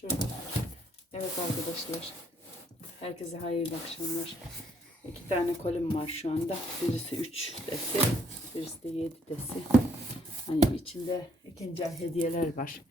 Şöyle. Evet arkadaşlar. Herkese hayırlı akşamlar. İki tane kolim var şu anda. Birisi 3 desi. Birisi de 7 desi. Hani içinde ikinci el hediyeler var.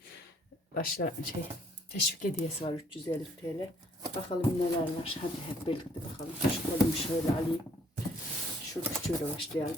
Başla şey teşvik hediyesi var 350 TL. Bakalım neler var. Hadi hep birlikte bakalım. Şu kolimi şöyle alayım. Şu küçüğüyle başlayalım.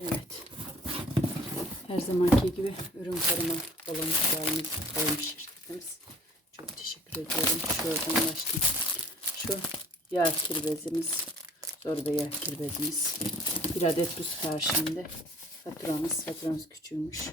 Evet. Her zamanki gibi ürün koruma baloncuklarımız olmuş şirketimiz. Çok teşekkür ediyorum. Şuradan başlayayım. Şu yağ kirbezimiz. Da yağ kirbezimiz. Bir adet bu siparişinde. Faturamız. Faturamız küçülmüş.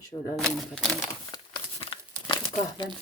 Şöyle alayım faturamı. Şu kahvem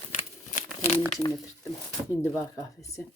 kendim için getirdim. Hindiba kahvesi.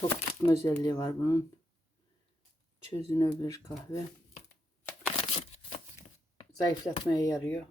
Tok tutma özelliği var bunun. Çözünebilir kahve. Zayıflatmaya yarıyor.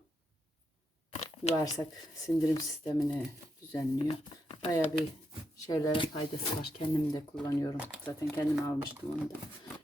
Bağırsak sindirim sistemini düzenliyor. Baya bir şeylere faydası var. Kendim de kullanıyorum. Zaten kendim almıştım onu da.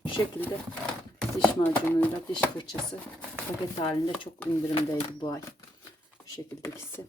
Şu şekilde diş macunuyla diş fırçası paket halinde çok indirimdeydi bu ay. Bu şekilde ikisi.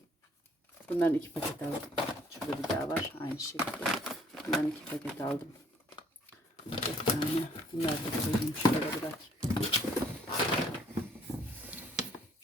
Bunların iki paket aldım. Şurada bir daha var. Aynı şekilde. Bunların iki paket aldım. Dört tane. Bunlar da koyayım şöyle bırak.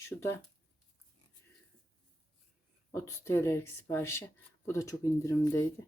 Şu da 30 TL'lik siparişi. Bu da çok indirimdeydi.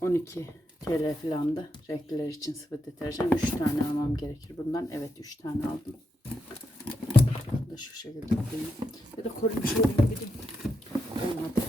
12 TL falan da renkliler için sıvı deterjan. 3 tane almam gerekir bundan. Evet 3 tane aldım. Bunu da şu şekilde koyayım. Ya da şöyle gideyim. Olmadı.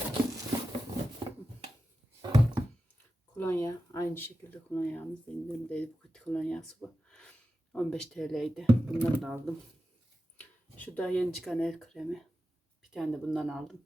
Kolonya. Aynı şekilde kolonyamız indirimdeydi. Bu kutu kolonyası bu. 15 TL'ydi. Bundan da aldım. Şu da yeni çıkan el kremi. Bir tane de bundan aldım.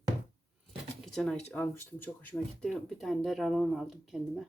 Geçen ay almıştım. Çok hoşuma gitti. Bir tane de Ralon aldım kendime.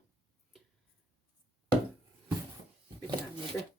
Bir tane de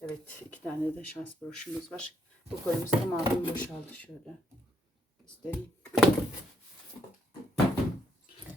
evet iki tane de şans broşumuz var. Bu kolimiz tamamen boşaldı şöyle. Göstereyim.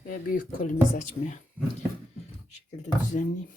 Ve büyük kolimiz açmaya. Bu şekilde düzenleyeyim.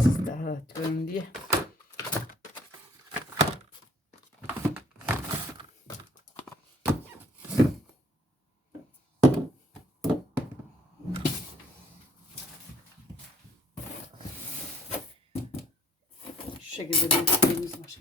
Siz daha rahat görün diye. Şu şekilde bir isteğimiz var.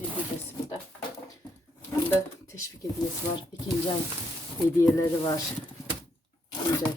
Bir hediyesi bu da. Bunda teşvik hediyesi var. İkinci ay hediyeleri var. İkinci ay.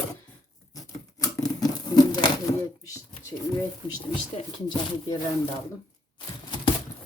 Birinci ay hediye etmiş, şey, üye etmiştim işte. ikinci ay hediyelerini de aldım.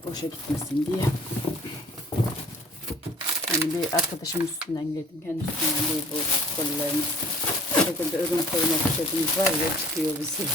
Boşa gitmesin diye. Yani bir arkadaşım üstünden girdim. Kendi üstünden değil bu kolilerimiz. Şekilde ürün koyma poşetimiz var ve çıkıyor bir sürü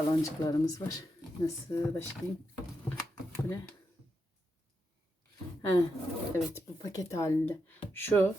baloncuklarımız var. Nasıl başlayayım? Bu ne? Ha, evet bu paket halinde. Şu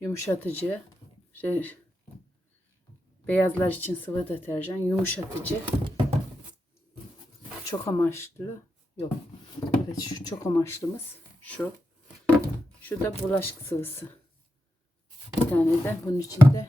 yumuşatıcı şey, beyazlar için sıvı deterjan yumuşatıcı çok amaçlı yok. Evet şu çok amaçlımız şu. Şu da bulaşık sıvısı. Bir tane de bunun içinde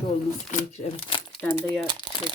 şu olması gerekir. Evet bir tane de ya şey,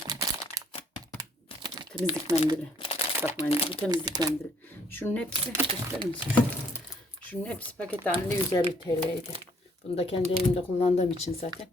temizlik mendili. Islak mendili, temizlik mendili. Şunun hepsi gösterir misin? Şu? Şunun hepsi paket halinde 150 TL'ydi. Bunu da kendi evimde kullandığım için zaten.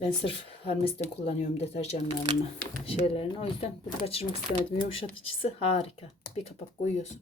Ben sırf Hermes'ten kullanıyorum deterjanlarını, şeylerini. O yüzden bunu kaçırmak istemedim. Yumuşatıcısı harika. Bir kapak koyuyorsun.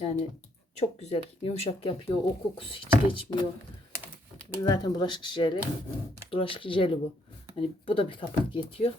Yani çok güzel. Yumuşak yapıyor. O kokusu hiç geçmiyor. Zaten bulaşık jeli. Bulaşık jeli bu. Hani bu da bir kapak yetiyor.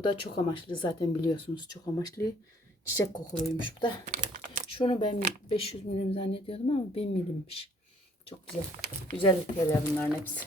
Bu da çok amaçlı zaten biliyorsunuz. Çok amaçlı. Çiçek kokuluymuş bu da. Şunu ben 500 milim zannediyordum ama 1000 milimmiş. Çok güzel. Güzel TL bunların hepsi.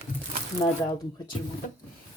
Bunları da aldım kaçırmadım.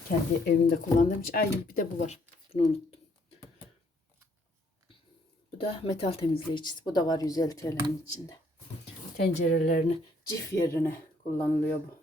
Kendi evimde kullandığım için. Ay bir de bu var. Bunu unuttum. Bu da metal temizleyicisi. Bu da var 150 TL'nin içinde. Tencerelerini cif yerine kullanılıyor bu.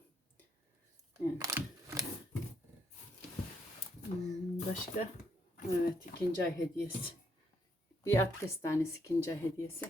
Yani. Hmm, Başka? Evet ikinci ay hediyesi. Bir abdest tanesi ikinci ay hediyesi.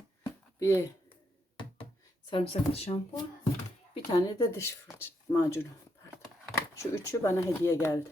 Bir sarımsaklı şampuan. tane de diş fırça macunu. Şu üçü bana hediye geldi.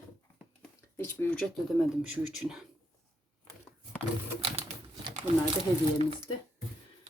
Hiçbir ücret ödemedim şu üçüne. Bunlar da hediyemizdi.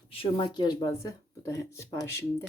Şu makyaj bazı. Bu da siparişimde.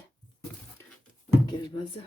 Makyaj bazı.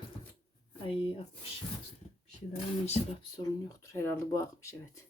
Ay akmış. Bir şeyler inşallah bir sorun yoktur. Herhalde bu akmış evet.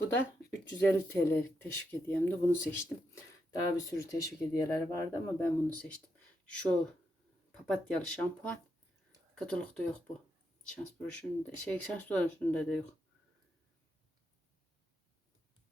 Bu da 350 TL teşvik hediyemdi. Bunu seçtim. Daha bir sürü teşvik hediyeler vardı ama ben bunu seçtim. Şu papatyalı şampuan. Katalogda yok bu. Şans broşüründe, şey şans broşüründe de yok.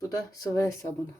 Bu da sıvı sabunu.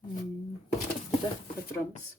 Hmm, Bu da faturamız.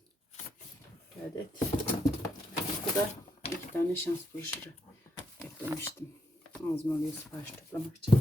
Bir adet. Bu da iki tane şans broşürü eklemiştim. Ağzım oluyor sipariş toplamak için.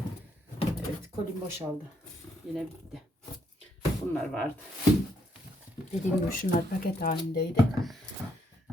Evet kolim boşaldı. Yine bitti. Bunlar vardı. Dediğim gibi şunlar paket halindeydi.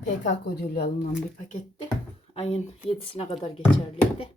PK koduyla alınan bir paketti. Ayın 7'sine kadar geçerliydi.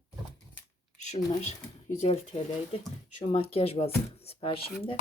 Şunlar 150 TL'ydi. Şu makyaj bazı siparişimde.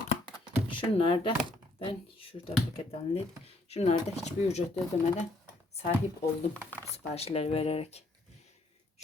Şunlar da ben şurada paket halindeydi. Şunlar da hiçbir ücret ödemeden sahip oldum siparişleri vererek.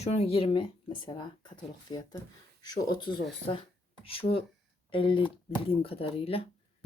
Şunun 20 mesela katalog fiyatı. Şu 30 olsa şu 50 bildiğim kadarıyla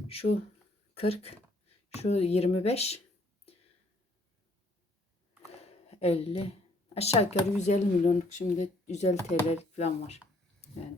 şu 40 şu 25 50 aşağı yukarı 150 milyonluk şimdi 150 TL falan var. Yani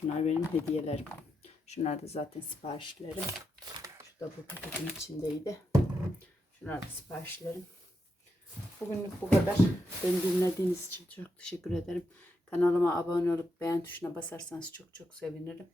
şunlar benim hediyelerim. Şunlar da zaten siparişlerim. Şu da bu paketin içindeydi. Şunlar da siparişlerim. Bugünlük bu kadar. Beni dinlediğiniz için çok teşekkür ederim. Kanalıma abone olup beğen tuşuna basarsanız çok çok sevinirim.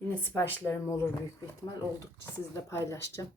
Yine siparişlerim olur büyük bir ihtimal. Oldukça sizle paylaşacağım.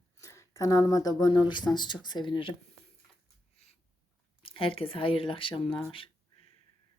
Kanalıma da abone olursanız çok sevinirim. Herkese hayırlı akşamlar.